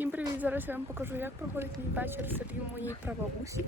Всім привіт! Зараз я вам покажу, як проходить мій вечір в селі моїй правобусі.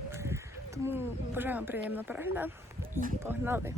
Тому бажаю вам приємного перегляду і погнали!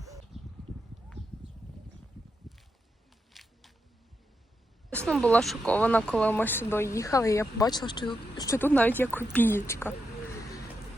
Чесно була шокована, коли ми сюди їхали, і я побачила, що тут, що тут навіть є копієчка.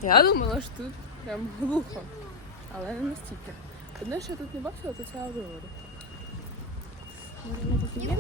Я думала, що тут прям глухо, але не настільки. Одне, що я тут не бачила, то це Аврора. Може, вона тут є?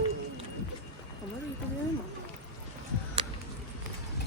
А може, її тут і нема.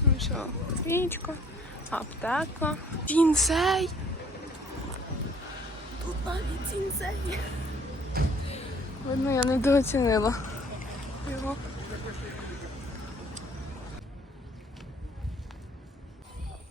Ну що, копієчка, аптека, тінцей. Тут навіть є. Видно, я недооцінила його.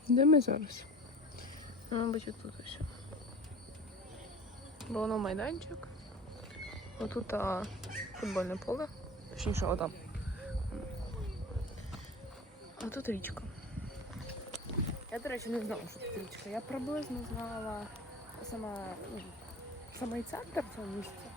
Де ми зараз? Ну, Мабуть, тут ось. Бо воно майданчик. Отут а, футбольне поле. Точніше, отам. А тут річка. Я, до речі, не знала, що тут річка. Я приблизно знала сама, ну, самий центр цього місця.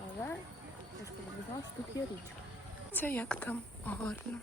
Але я не знала, що тут є річка. Це як там гарно.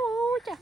Катюся.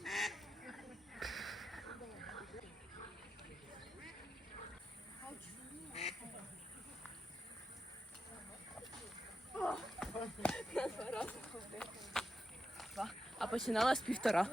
А починала з півтора.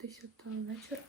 Десята вечора.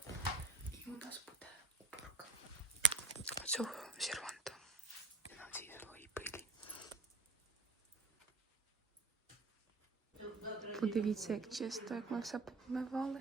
Подивіться, як чисто, як ми все помивали.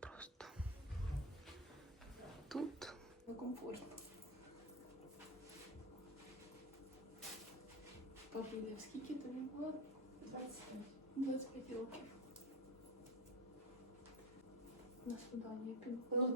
Просто тут некомфортно. Бабуля, скільки тобі було? 25. 25 років. Є. Ну,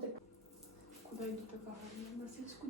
так. Куди йду така гарна? На сільську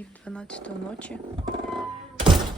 Пів 12 ночі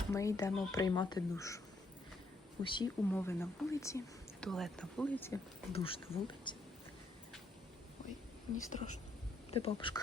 ми йдемо приймати душ. Усі умови на вулиці, туалет на вулиці, душ на вулиці. Ой, мені страшно. Ти бабушка?